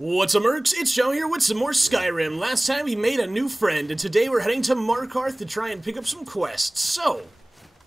What's up, Mercs? It's Joe here with some more Skyrim. Last time we made a new friend, and today we're heading to Markarth to try and pick up some quests. So,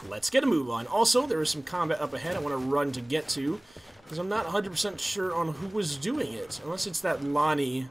let's get a move on. Also, there is some combat up ahead I want to run to get to, because I'm not 100% sure on who was doing it. Unless it's that Lonnie.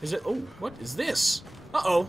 Is it? Oh, what is this? Uh-oh.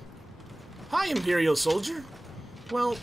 Hi, Imperial Soldier. Well,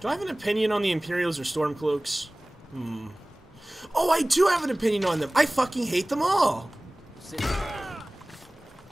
do I have an opinion on the Imperials or Stormcloaks? Hmm. Oh, I do have an opinion on them. I fucking hate them all.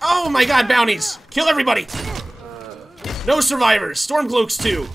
Oh my god, bounties! Kill everybody! No survivors. Stormcloaks too.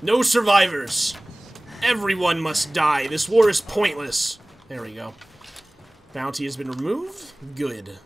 No survivors. Everyone must die. This war is pointless. There we go. Bounty has been removed. Good.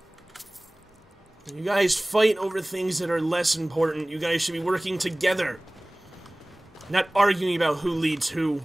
You guys fight over things that are less important. You guys should be working together. Not arguing about who leads who.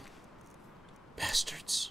Bastards.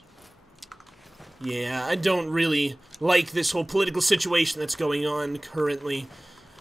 Yeah, I don't really like this whole political situation that's going on currently.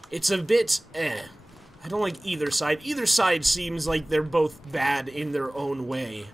It's a bit eh. I don't like either side. Either side seems like they're both bad in their own way.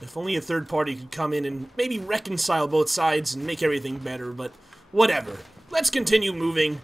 If only a third party could come in and maybe reconcile both sides and make everything better, but whatever. Let's continue moving,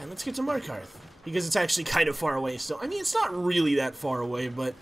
and let's get to Markarth. Because it's actually kind of far away still. I mean, it's not really that far away, but,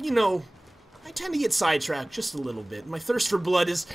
you know, I tend to get sidetracked just a little bit. My thirst for blood is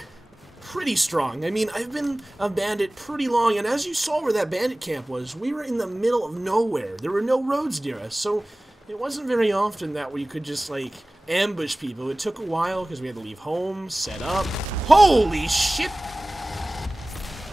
pretty strong. I mean, I've been a bandit pretty long, and as you saw where that bandit camp was, we were in the middle of nowhere. There were no roads near us, so it wasn't very often that we could just, like, ambush people. It took a while because we had to leave home, set up. Holy shit!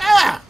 Ah!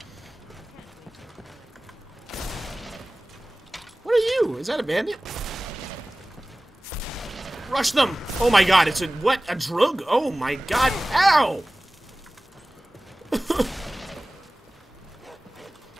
What are you? Is that a bandit? Rush them! Oh my god, it's a, what? A drug? Oh my god, ow!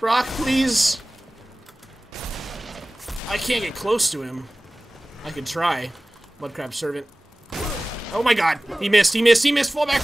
Brock, please. I can't get close to him. I could try. Mudcrab servant. Oh my god, he missed, he missed, he missed, fall back!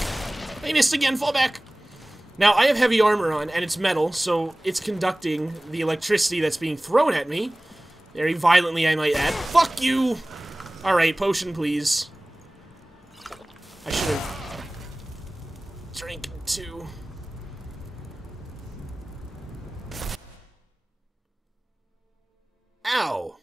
He missed again, fall back! Now, I have heavy armor on, and it's metal, so it's conducting the electricity that's being thrown at me. Very violently, I might add. Fuck you! Alright, potion, please. I should have drank two. Ow!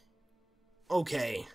Okay.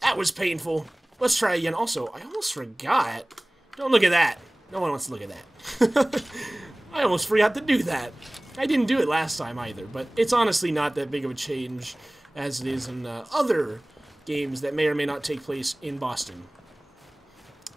That was painful. Let's try again. Also, I almost forgot. Don't look at that. No one wants to look at that. I almost forgot to do that. I didn't do it last time either, but it's honestly not that big of a change as it is in uh, other games that may or may not take place in Boston.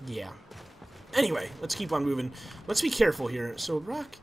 Yeah. Anyway, let's keep on moving. Let's be careful here. So, Brock,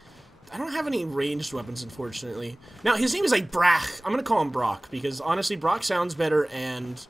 I don't have any ranged weapons, unfortunately. Now, his name is like Brock. I'm going to call him Brock, because honestly, Brock sounds better, and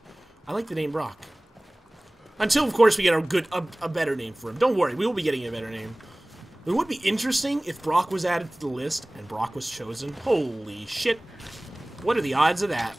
I like the name Brock. Until, of course, we get a good, a, a better name for him. Don't worry, we will be getting a better name. It would be interesting if Brock was added to the list and Brock was chosen. Holy shit. What are the odds of that?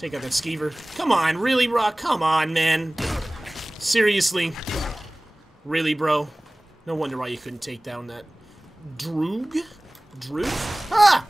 Take out that skeever. Come on, really, Brock? Come on, man. Seriously. Really, bro? No wonder why you couldn't take down that Droog? Droog? Ah!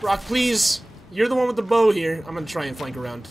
Brock, please. You're the one with the bow here. I'm gonna try and flank around.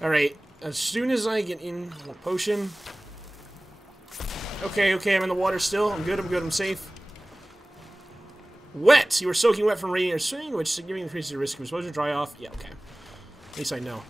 Alright. As soon as I get in potion. Okay, okay, I'm in the water still. I'm good, I'm good, I'm safe. Wet! You were soaking wet from rain or swimming, which significantly increases your risk of exposure. To dry off. Yeah, okay. At least I know.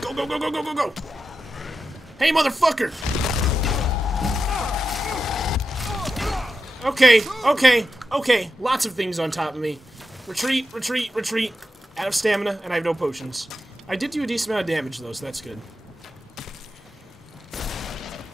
Go, go, go, go, go, go, go! Hey, motherfucker! Okay, okay, okay. Lots of things on top of me. Retreat, retreat, retreat. Out of stamina, and I have no potions. I did do a decent amount of damage, though, so that's good.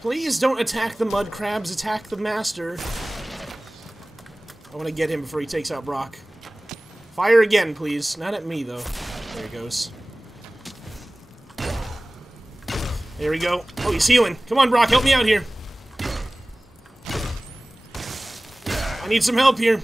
Please don't attack the mud crabs, attack the master. I want to get him before he takes out Brock. Fire again, please. Not at me, though. There he goes. There we go. Oh, he's healing. Come on, Brock, help me out here. I need some help here.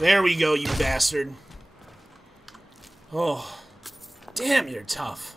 There we go, you bastard. Oh. Damn, you're tough.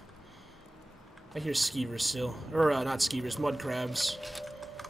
I hear skeevers still. Or, uh, not skeevers, mud crabs.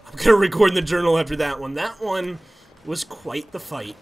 I'm gonna record in the journal after that one. That one was quite the fight.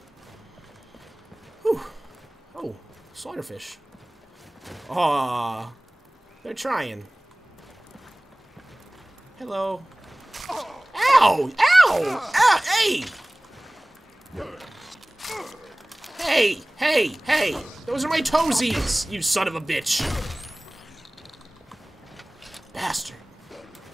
Whew. Oh, slaughterfish. Aw. They're trying. Hello. Ow! Ow! Ow! Hey! Hey! Hey! Hey! Those are my toesies, you son of a bitch! Bastard.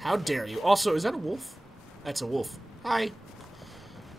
How dare you. Also, is that a wolf? That's a wolf. Hi.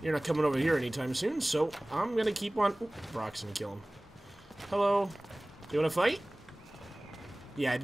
You're not coming over here anytime soon, so I'm gonna keep on... Oop, Brock's gonna kill him. Hello. You wanna fight? Yeah, I...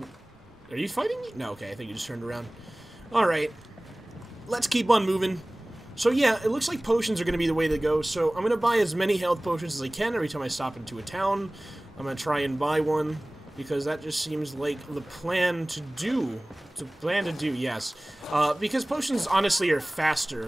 Are you fighting me? No, okay, I think you just turned around. Alright. Let's keep on moving. So yeah, it looks like potions are going to be the way to go, so I'm going to buy as many health potions as I can every time I stop into a town. I'm going to try and buy one, because that just seems like the plan to do. To plan to do, yes. Uh, because potions honestly are faster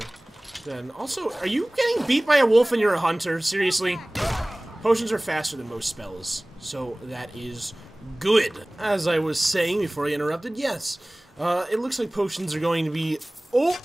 than... Also, are you getting beat by a wolf and you're a hunter? Seriously? Potions are faster than most spells, so that is good. As I was saying before I interrupted, yes. Uh, it looks like potions are going to be... Oh!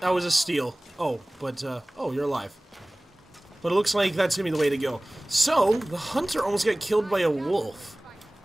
That was a steal. Oh, but, uh, oh, you're alive. But it looks like that's gonna be the way to go. So, the hunter almost got killed by a wolf.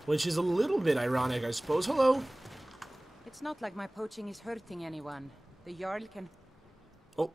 Which is a little bit ironic, I suppose. Hello? It's not like my poaching is hurting anyone. The Jarl can... Oh.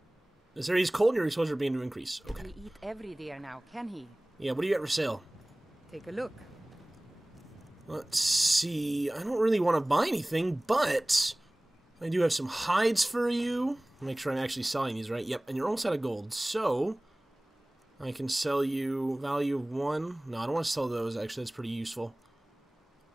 Is there he's cold he's supposed to to increase? Okay. He eat every deer now, can he? Yeah, what do you got for sale? Take a look. Let's see. I don't really want to buy anything, but... I do have some hides for you. Make sure I'm actually selling these right. Yep, and you're almost out of gold. So, I can sell you value of one. No, I don't want to sell those. Actually, that's pretty useful.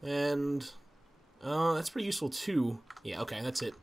And, uh, that's pretty useful too. Yeah, okay, that's it.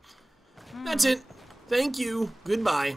Mm. That's it. Thank you. Goodbye.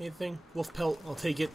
Anything? Wolf pelt, I'll take it.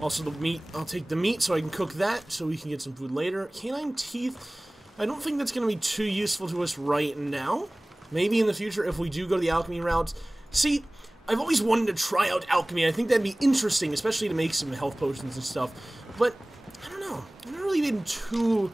Also the meat, I'll take the meat so I can cook that so we can get some food later. Canine teeth, I don't think that's going to be too useful to us right now. Maybe in the future if we do go to the alchemy route. See, I've always wanted to try out alchemy. I think that'd be interesting, especially to make some health potions and stuff. But, I don't know. I've never really been too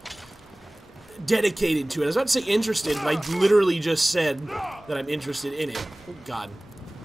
dedicated to it. I was about to say interested, but I literally just said that I'm interested in it. Oh, God.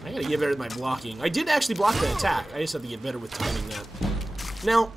I gotta get better at my blocking. I did actually block that attack. I just have to get better with timing that. Now,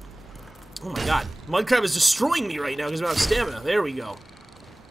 oh my god. Mudcrab is destroying me right now because I don't have stamina. There we go.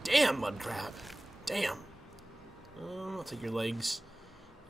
Damn, Mudcrab. Damn. Uh, I'll take your legs.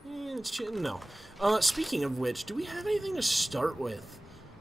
Eh, no. Uh, speaking of which, do we have anything to start with?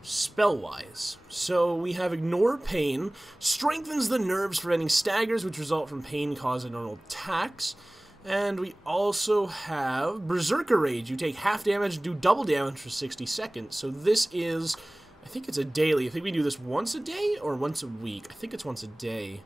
Spell-wise. So we have Ignore Pain, strengthens the nerves preventing staggers which result from pain caused by normal attacks. And we also have Berserker Rage. You take half damage and do double damage for 60 seconds. So this is, I think it's a daily. I think we do this once a day or once a week. I think it's once a day.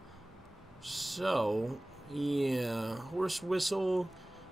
So, yeah. Horse Whistle.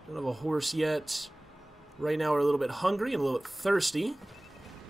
Don't have a horse yet. Right now we're a little bit hungry and a little bit thirsty.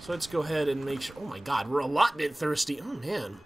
So let's go ahead and make sure... Oh my god, we're a lot bit thirsty. Oh man.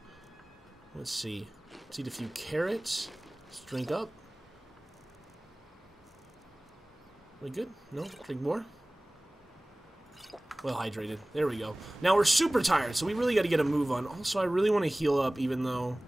Let's see. Let's eat a few carrots. Let's drink up. We good? No? Drink more? Well hydrated. There we go. Now we're super tired, so we really got to get a move on. Also, I really want to heal up, even though...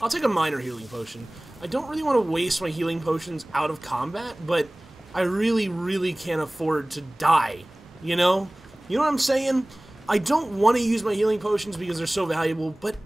I'll take a minor healing potion. I don't really want to waste my healing potions out of combat, but I really, really can't afford to die. You know? You know what I'm saying? I don't want to use my healing potions because they're so valuable, but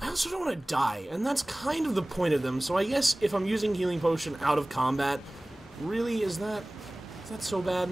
I also don't want to die, and that's kind of the point of them. So I guess if I'm using healing potion out of combat, really, is that is that so bad?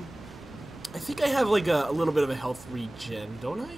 I think I have like a, a little bit of a health regen, don't I?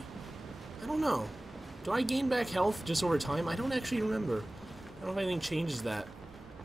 I don't know. Do I gain back health just over time? I don't actually remember. I don't know if anything changes that.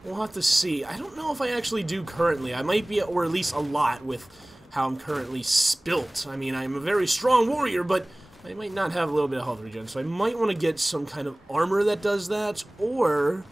We'll have to see. I don't know if I actually do currently. I might be, or at least a lot, with how I'm currently spilt. I mean, I'm a very strong warrior, but I might not have a little bit of health regen, so I might want to get some kind of armor that does that, or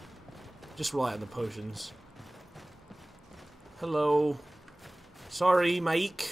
just rely on the potions. Hello. Sorry, Mike.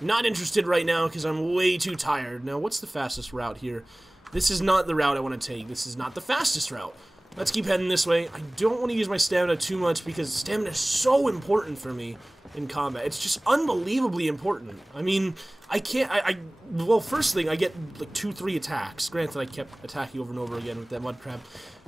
Not interested right now because I'm way too tired. Now, what's the fastest route here? This is not the route I want to take. This is not the fastest route. Let's keep heading this way. I don't want to use my stamina too much because stamina is so important for me in combat. It's just unbelievably important. I mean, I can't, I, I, well, first thing, I get like two, three attacks. Granted, I kept attacking over and over again with that mud crab.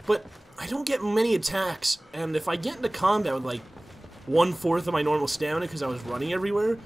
But I don't get many attacks, and if I get into combat with like one-fourth of my normal stamina because I was running everywhere,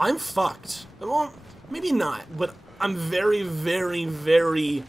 I'm fucked. Well, maybe not, but I'm very, very, very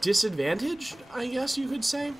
disadvantaged, I guess you could say.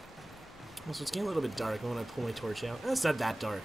Also, it's getting a little bit dark when I pull my torch out. It's not that dark.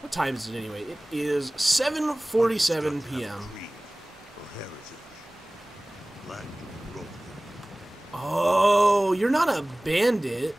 What time is it anyway? It is 7.47 p.m. For heritage. Land of growth. Oh, you're not a bandit.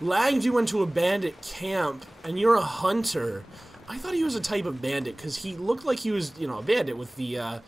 Lagged you into a bandit camp, and you're a hunter. I thought he was a type of bandit because he looked like he was, you know, a bandit with the uh,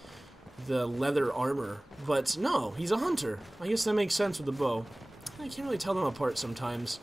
the leather armor. But no, he's a hunter. I guess that makes sense with the bow. I can't really tell them apart sometimes.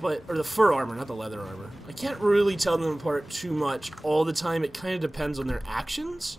But or the fur armor, not the leather armor. I can't really tell them apart too much all the time. It kind of depends on their actions.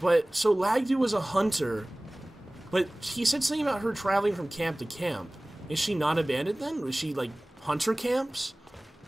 But so Lagdu was a hunter, but he said something about her traveling from camp to camp. Is she not a bandit then? Was she like hunter camps?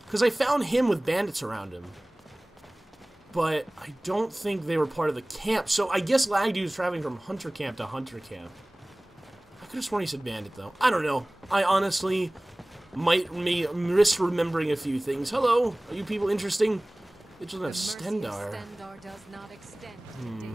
Because I found him with bandits around him. But I don't think they were part of the camp. So I guess Lagdu was traveling from hunter camp to hunter camp. I could have sworn he said bandit though. I don't know. I honestly might be misremembering a few things. Hello, are you people interesting? It doesn't have Stendarr. Stendarr does not extend Hmm.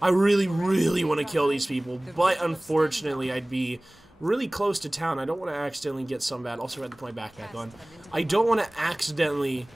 I really, really want to kill these people, but unfortunately, I'd be really close to town. I don't want to accidentally get some bad. Also, I had to put my backpack on. I don't want to accidentally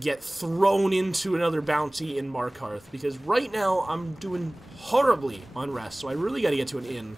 get thrown into another bounty in Markarth because right now I'm doing horribly on rest. So I really got to get to an inn,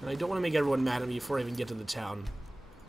and I don't want to make everyone mad at me before I even get to the town.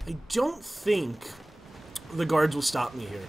I don't think the guards will stop me here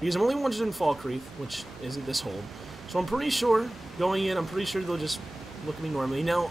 because I'm only wanted in Falkreath, which isn't this hold. So I'm pretty sure going in, I'm pretty sure they'll just look at me normally. Now,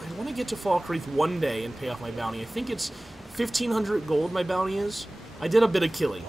I want to get to Falkreath one day and pay off my bounty. I think it's 1500 gold my bounty is. I did a bit of killing.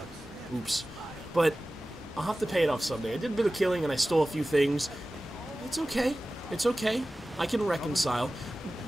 Oops. But I'll have to pay it off someday. I did a bit of killing and I stole a few things. It's okay. It's okay. I can reconcile.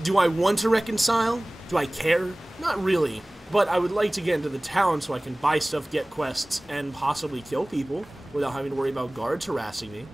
Do I want to reconcile? Do I care? Not really. But I would like to get into the town so I can buy stuff, get quests, and possibly kill people without having to worry about guards harassing me.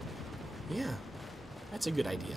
Yeah, that's a good idea.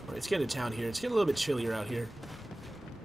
Alright, let's get into town here. It's getting a little bit chillier out here.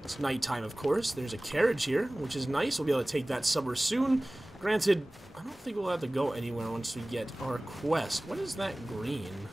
It's nighttime, of course. There's a carriage here, which is nice. We'll be able to take that somewhere soon. Granted, I don't think we'll have to go anywhere once we get our quest. What is that green?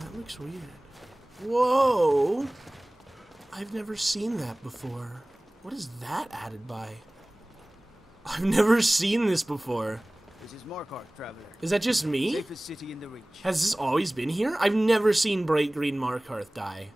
That looks weird. Whoa! I've never seen that before. What is that added by? I've never seen this before. This is Markarth, traveler. Is that just me? Safest city in the Reach. Has this always been here? I've never seen bright green Markarth die.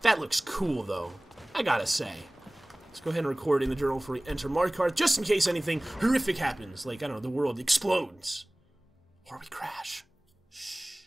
That looks cool, though. I gotta say. Let's go ahead and record in the journal before we enter Markarth, just in case anything horrific happens. Like, I don't know, the world explodes. Or we crash. Shh.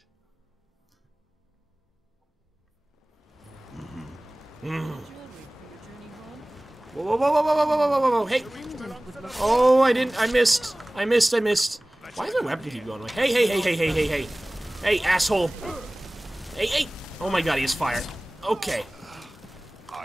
Whoa, whoa, whoa, whoa, whoa, whoa, whoa, whoa, whoa, whoa, hey! Oh, I didn't, I missed. I missed, I missed. Why does my weapon keep going? Like, hey, hey, hey, hey, hey, hey, hey. Hey, asshole. Hey, hey. Oh my god, he has fire. Okay.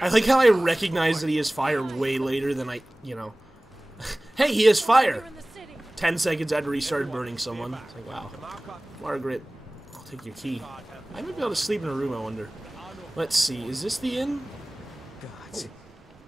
I like how I recognize that he has fire way later than I, you know. hey, he has fire. in the city. Ten seconds after he started burning someone. It's like, wow. Margret, I'll take your key. I might be able to sleep in a room, I wonder. Let's see, is this the inn? Gods.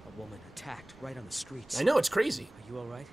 A woman attacked right on the streets. I know, it's crazy. Are you alright?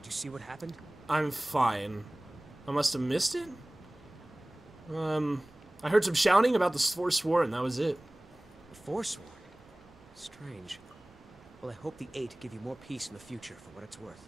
Did you see what happened? I'm fine. I must have missed it? Um, I heard some shouting about the Forsworn, that was it. The Forsworn? Strange. Well, I hope the Eight give you more peace in the future for what it's worth.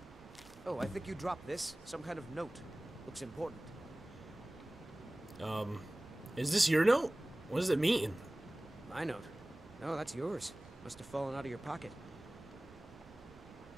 Oh, I think you dropped this. Some kind of note. Looks important. Um, is this your note? What does it mean? My note. No, that's yours. Must have fallen out of your pocket.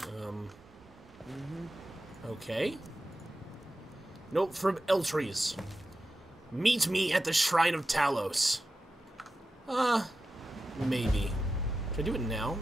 Um, Mhm. okay. Note from Eltrys. Meet me at the Shrine of Talos. Uh, maybe. Should I do it now?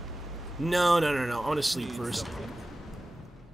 No, no, no, no. I want to sleep first.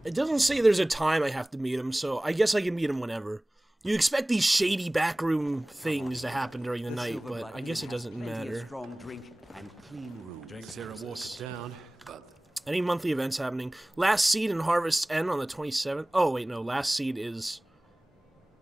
It doesn't say there's a time I have to meet him, so I guess I can meet him whenever. You expect these shady backroom things to happen during the night, but I guess it doesn't matter. Drink and clean room. Drinks here are watered down. Any monthly events happening. Last seed and harvest end on the 27th. Oh, wait, no. Last seed is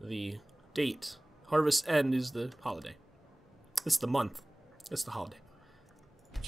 the date. Harvest end is the holiday. It's the month. It's the holiday.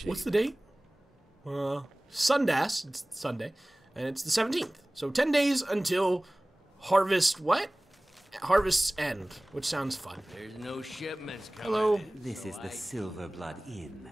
What's the date? Uh, Sundas. It's Sunday. And it's the 17th. So 10 days until harvest what? Harvest's end, which sounds fun. There's no shipments coming. Hello. This is the Silver Blood Inn.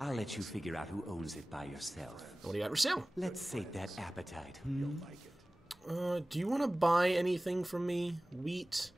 I'll let you figure out who owns it by yourself. What do you got for sale? Let's sate that appetite. Hmm? Uh, do you want to buy anything from me? Wheat?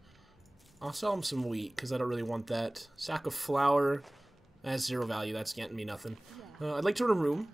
I'll sell him some wheat, because I don't really want that. Sack of flour. That has zero value. That's getting me nothing. Uh, I'd like to rent a room.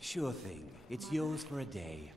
Sure thing. It's yours for a day.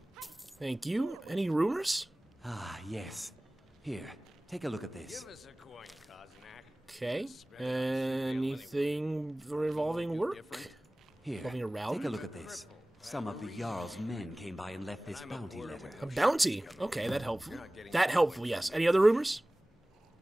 Thank you. Any rumors? Ah, yes. Here, take a look at this. Okay. Anything revolving work? Here, Involving a rally? take a look at this. Some of the Jarl's men came by and left this bounty letter. A bounty. Okay, that helpful. That helpful, yes. Any other rumors?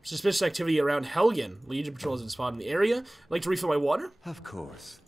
Suspicious activity around Helgen. Legion patrol has been spotted in the area. I'd like to refill my water. Of course.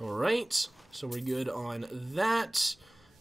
Alright. So we're good on that.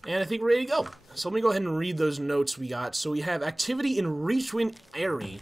And I think we're ready to go. So let me go ahead and read those notes we got. So we have activity in Reachwind Eyrie.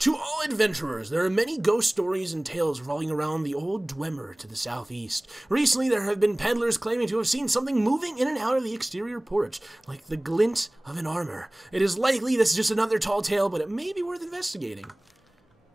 To all adventurers, there are many ghost stories and tales revolving around the old Dwemer to the southeast. Recently, there have been peddlers claiming to have seen something moving in and out of the exterior porch, like the glint of an armor. It is likely this is just another tall tale, but it may be worth investigating.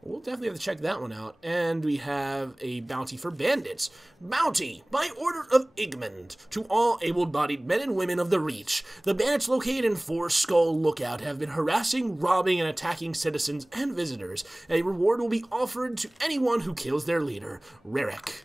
We'll definitely have to check that one out. And we have a bounty for bandits. Bounty, by order of Igmund, to all able-bodied men and women of the Reach. The bandits located in Four Skull Lookout have been harassing, robbing, and attacking citizens and visitors. A reward will be offered to anyone who kills their leader, Rerick.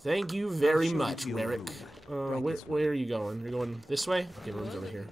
Thank you very show you much, to your Uh, where, where are you going? You're going this way? Okay, room's over here.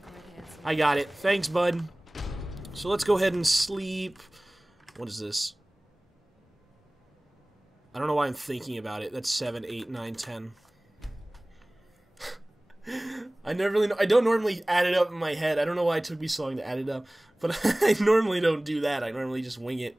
I got it. Thanks, bud. So let's go ahead and sleep. What is this? I don't know why I'm thinking about it. That's 7, 8, 9, 10. I never really know. I don't normally add it up in my head. I don't know why it took me so long to add it up. But I normally don't do that. I normally just wing it.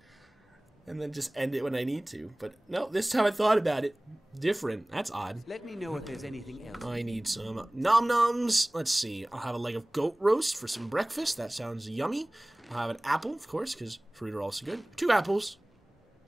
And then just end it when I need to. But no, this time I thought about it. Different. That's odd. Let me know if there's anything else. I need some nom noms. Let's see. I'll have a leg of goat roast for some breakfast. That sounds yummy. I'll have an apple, of course, because fruit are also good. Two apples.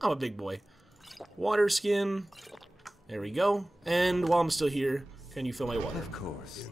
I'm a big boy. Water skin. There we go. And while I'm still here, can you fill my water? Of course.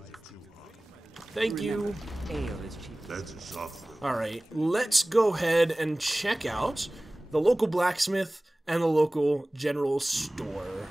Thank you. Ale is cheap. That's a soft. Alright, let's go ahead and check out the local blacksmith and the local general store.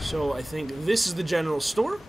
So I think this is the general store.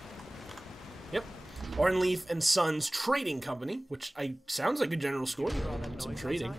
Yep. Arnleif and Sons Trading Company, which I sounds like a general store. Some trading.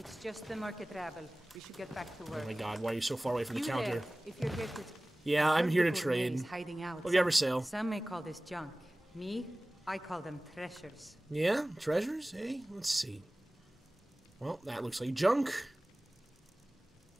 It's just the market rabble. We should get back to work. Oh my god, why are you so far away from the counter? there, if you're here to Yeah, I'm here to trade. Hiding out. What have you ever sale? Some may call this junk. Me, I call them treasures. Yeah, treasures? Hey, let's see. Well, that looks like junk.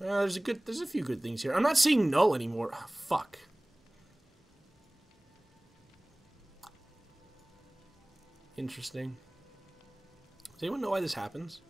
Uh, there's a good, there's a few good things here. I'm not seeing null anymore. Ah, fuck. Interesting. Does anyone know why this happens?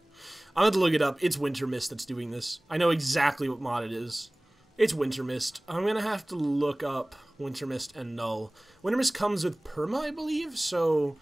I'm going to look it up. It's Wintermyst that's doing this. I know exactly what mod it is. It's Wintermyst. I'm going to have to look up Wintermyst and Null. Wintermyst comes with Perma, I believe, so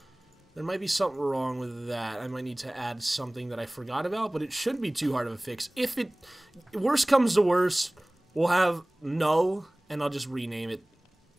there might be something wrong with that. I might need to add something that I forgot about, but it shouldn't be too hard of a fix. If it worst comes to worst, we'll have Null, and I'll just rename it.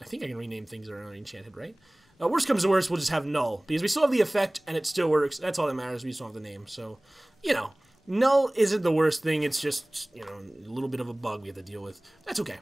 I think I can rename things that are enchanted, right? Uh, worst comes to worst, we'll just have Null, because we still have the effect, and it still works. That's all that matters. We don't have the name, so, you know. Null isn't the worst thing, it's just, you know, a little bit of a bug we have to deal with. That's okay.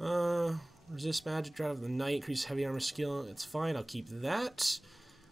Uh, resist magic, drive of the night, increase heavy armor skill. It's fine, I'll keep that.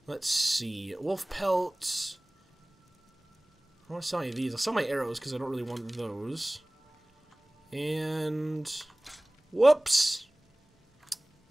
Let's see. Wolf pelts. I want to sell any of these. I'll sell my arrows because I don't really want those. And... Whoops!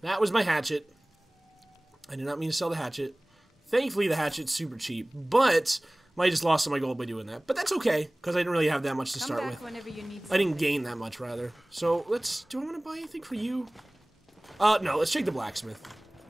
That was my hatchet. I did not mean to sell the hatchet. Thankfully, the hatchet's super cheap, but I just lost some of my gold by doing that. But that's okay, because I didn't really have that much to Come start back with. whenever you need I didn't gain that much, rather. So, let's... Do I want to buy anything for you? Uh, no, let's check the blacksmith.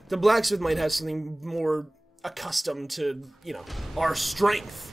The blacksmith might have something more accustomed to, you know, our strength.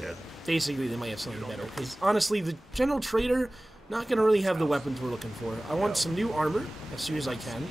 Yeah. Basically, they might have something better. Because, honestly, the general trader, not going to really have the weapons we're looking for. I want some new armor as soon as I can.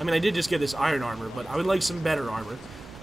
I mean, I did just get this iron armor, but I would like some better armor.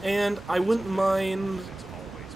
And I wouldn't mind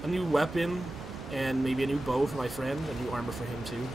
a new weapon and maybe a new bow for my friend, a new armor for him, too.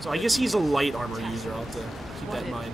So I guess he's a light armor user. I'll have to keep that in mind.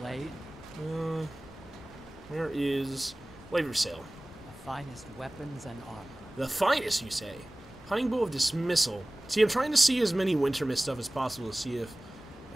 Blade, Uh, where is Labor Sale? the finest weapons and armor. The finest, you say? Hunting Bow of Dismissal. See, I'm trying to see as many Wintermyst stuff as possible to see if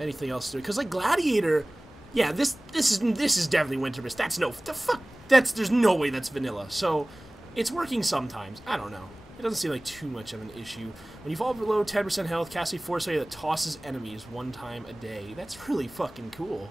anything else to it. Because, like, Gladiator, yeah, this this is this is definitely Wintermyst. That's no, the fuck, that's, there's no way that's vanilla. So, it's working sometimes. I don't know. It doesn't seem like too much of an issue. When you fall below 10% health, cast a force area that tosses enemies one time a day. That's really fucking cool.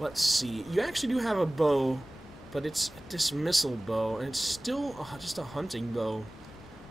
Let's see. You actually do have a bow, but it's a dismissal bow, and it's still uh, just a hunting bow.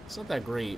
It's not that great.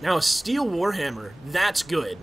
Now, a steel warhammer. That's good.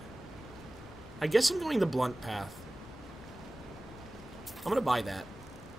I guess I'm going the blunt path. I'm gonna buy that.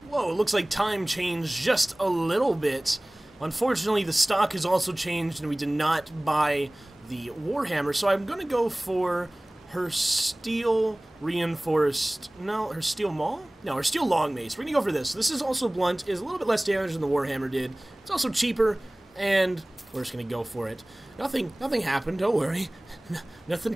Whoa, it looks like time changed just a little bit. Unfortunately, the stock has also changed, and we did not buy the Warhammer, so I'm gonna go for her steel reinforced. No, her steel maul? No, her steel long mace. We're gonna go for this. This is also blunt, is a little bit less damage than the Warhammer did. It's also cheaper, and we're just gonna go for it. Nothing, nothing happened. Don't worry. nothing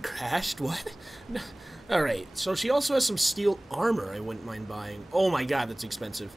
crashed. What? All right. So she also has some steel armor. I wouldn't mind buying. Oh my god, that's expensive.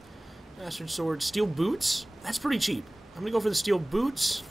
Bastard sword, steel boots. That's pretty cheap. I'm gonna go for the steel boots.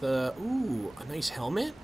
The ooh, a nice helmet.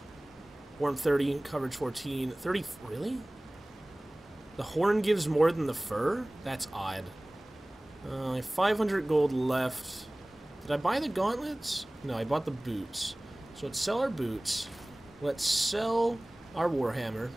Warm 30, coverage 14, 30. Really? The horn gives more than the fur. That's odd. Uh, I have 500 gold left. Did I buy the gauntlets? No, I bought the boots. So let's sell our boots. Let's sell our warhammer.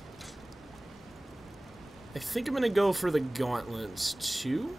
I think I'm going to go for the gauntlets too.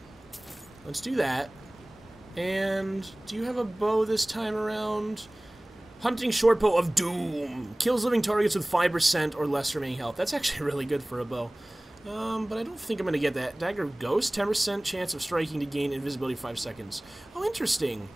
Let's do that. And do you have a bow this time around? Hunting short bow of doom. Kills living targets with 5% or less remaining health. That's actually really good for a bow. Um, but I don't think I'm going to get that. Dagger Ghost, 10% chance of striking to gain invisibility 5 seconds. Oh, interesting.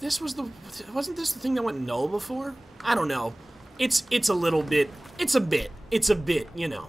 This was the... Wasn't this the thing that went null before? I don't know. It's it's a little bit... It's a bit. It's a bit, you know.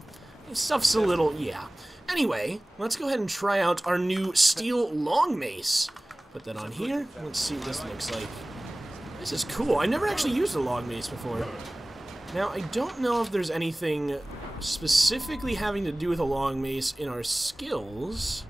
Stuff's a little... Yeah. Anyway, let's go ahead and try out our new steel long mace. Put that on here. Let's see what this looks like. This is cool. I never actually used a long mace before. Now, I don't know if there's anything specifically having to do with a long mace in our skills.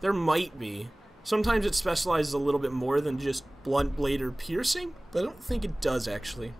There might be. Sometimes it specializes a little bit more than just blunt blade or piercing, but I don't think it does actually.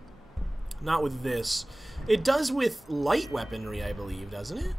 Not with this. It does with light weaponry, I believe, doesn't it?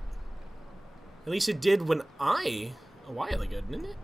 At least it did when I... A while ago, didn't it?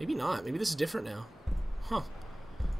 Maybe not. Maybe this is different now. Huh.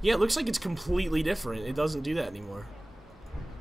Yeah, it looks like it's completely different. It doesn't do that anymore.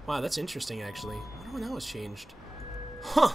Wow, that's interesting, actually. I wonder when that was changed. Huh.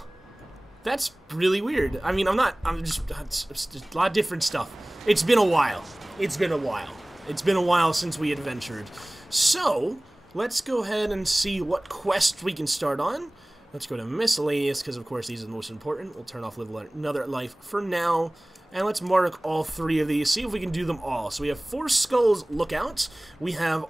That's really weird. I mean, I'm not... I'm just... A lot of different stuff. It's been a while. It's been a while. It's been a while since we adventured. So, let's go ahead and see what quest we can start on. Let's go to miscellaneous, because of course these are the most important. We'll turn off live another life for now. And let's mark all three of these, see if we can do them all. So we have Four Skulls Lookout, we have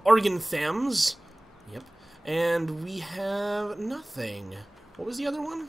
Arkngthamz, yep, and we have nothing. What was the other one?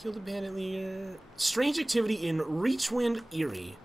Kill the bandit leader. Strange activity in Reachwind Eyrie.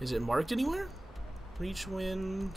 Is it marked anywhere? Reachwind...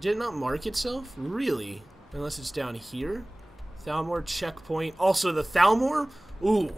Did it not mark itself? Really? Unless it's down here? Thalmor checkpoint. Also, the Thalmor? Ooh.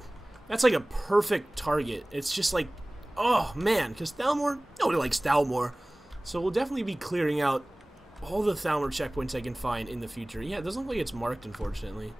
That's like a perfect target. It's just like, oh man, because Thalmor, nobody likes Thalmor. So we'll definitely be clearing out all the Thalmor checkpoints I can find in the future. Yeah, it doesn't look like it's marked, unfortunately.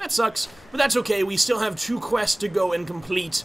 That sucks, but that's okay. We still have two quests to go and complete.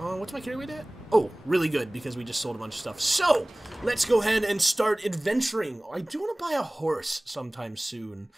Uh, what's my carry weight at? Oh, really good, because we just sold a bunch of stuff. So, let's go ahead and start adventuring. I do want to buy a horse sometime soon.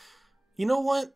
You know what?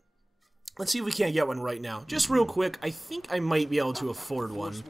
Let's see if we can't get one right now. Just real quick, I think I might be able to afford one.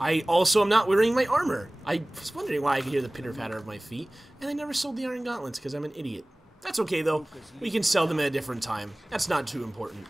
I also am not wearing my armor. I was wondering why I could hear the pitter-patter of my feet, and I never sold the iron gauntlets because I'm an idiot. That's okay, though. We can sell them at a different time. That's not too important.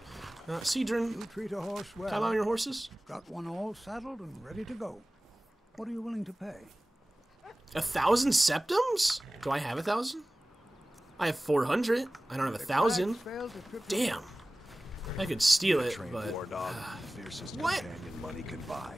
Uh, Cedran, You treat a horse well. come on your horses. Got one all saddled and ready to go. What are you willing to pay? A thousand septims? Do I have a thousand? I have 400. I don't have a thousand. Failed to trip Damn. I could steal it, Trained but... war dog, fiercest What? companion money could buy.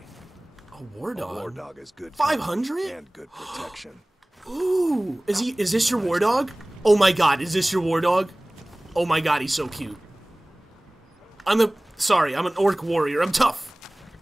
A war A dog? war dog is good. 500? and good protection. Ooh, is he? Is this your war dog? Oh my god, is this your war dog? Oh my god, he's so cute. I'm a sorry, I'm an orc warrior. I'm tough.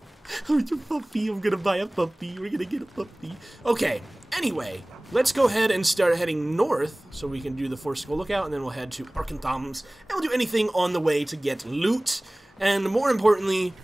I'm a puppy. I'm gonna buy a puppy. We're gonna get a puppy. Okay. Anyway, let's go ahead and start heading north so we can do the Skull Lookout, and then we'll head to Arkngthamz, and we'll do anything on the way to get loot and more importantly,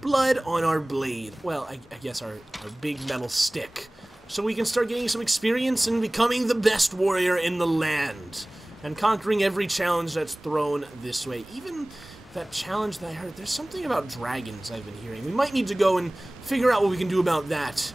blood on our blade. Well, I, I guess our, our big metal stick. So we can start getting some experience and becoming the best warrior in the land. And conquering every challenge that's thrown this way. Even that challenge that I heard, there's something about dragons I've been hearing. We might need to go and figure out what we can do about that.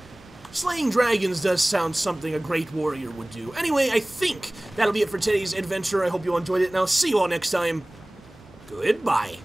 Slaying dragons does sound something a great warrior would do. Anyway, I think that'll be it for today's adventure. I hope you all enjoyed it, and I'll see you all next time. Goodbye.